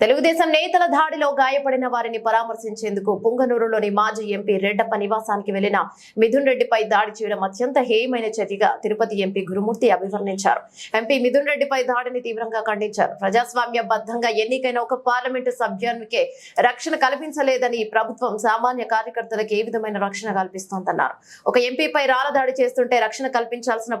తెలుగుదేశం నేతల దాడిలో గాయపడిన వారిని పరామర్శించేందుకు పుంగనూరులోని మాజీ ఎంపీ రెడ్డప్ప నివాసానికి వెళ్ళిన మిథున్ రెడ్డిపై దాడి చేయడం అత్యంత హేయమైన చర్యగా తిరుపతి ఎంపీ గురుమూర్తి అభివర్ణించారు. ఎంపీ మిథున్ రెడ్డిపై దాడిని తీవ్రంగా ఖండించారు. ప్రజాస్వామ్య బద్దంగా ఎన్నికైన ఒక పార్లమెంటు సభ్యునికే రక్షణ కల్పించలేదని ప్రభుత్వం సామాన్య కార్యకర్తలకు ఏ విధమైన రక్షణ కల్పిస్తోందన్నారు. ఒక ఎంపీపై రాళ్ళ దాడి చేస్తుంటే రక్షణ కల్పించాల్సిన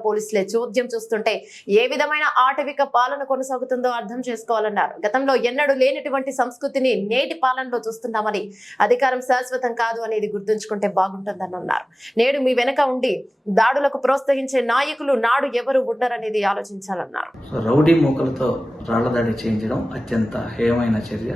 పోలీసులే చోద్యం చూస్తుంటే ఏ విధమైన ఆటవిక పాలన కొనసాగుతుందో అర్థం చేసుకోవాలన్నారు. గతంలో ఎన్నడూ లేనటువంటి సంస్కృతిని నేటి పాలనలో చూస్తున్నామని అధికారం శాశ్వతం కాదు అనేది గుర్తుంచుకుంటే బాగుంటుందని అన్నారు. నేడు మీ వెనక ఉండి దాడులకు ప్రోత్సహించే నాయకులు నాడు ఎవరు ఉండరనేది ఆలోచించాలన్నారు. రౌడీ మూకలతో రాళ్ళదాడి చేయించడం అత్యంత హేయమైన చర్య.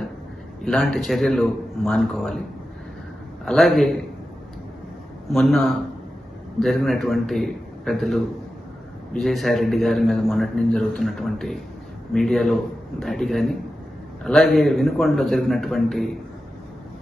ఇలాంటి చర్యలు మానుకోవాలి. అలాగే మొన్న జరిగినటువంటి పెద్దలు విజయసాయి రెడ్డి గారి మీద మొన్నటి నుంచి జరుగుతున్నటువంటి మీడియాలో దాడి కానీ అలాగే వినుకొండలో జరిగినటువంటి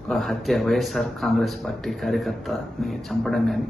ఒక హత్య వైఎస్ఆర్ కాంగ్రెస్ పార్టీ కార్యకర్తని చంపడం కానీ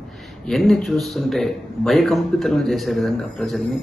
ఇవన్నీ చూస్తుంటే భయకంపితులను చేసే విధంగా ప్రజల్ని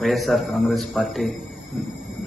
వైఎస్ఆర్ కాంగ్రెస్ పార్టీ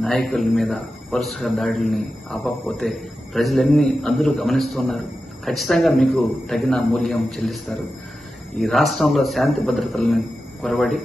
నాయకుల మీద వరుసగా దాడుల్ని ఆపకపోతే ప్రజలన్నీ అందరూ గమనిస్తున్నారు. ఖచ్చితంగా మీకు తగిన మూల్యం చెల్లిస్తారు. ఈ రాష్ట్రంలో శాంతి భద్రతలను కొరబడి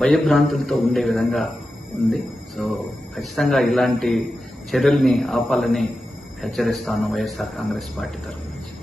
భయభ్రాంతులతో ఉండే విధంగా ఉంది. సో ఖచ్చితంగా ఇలాంటి చర్యల్ని ఆపాలని హెచ్చరిస్తాను వైఎస్ఆర్ కాంగ్రెస్ పార్టీ తరఫున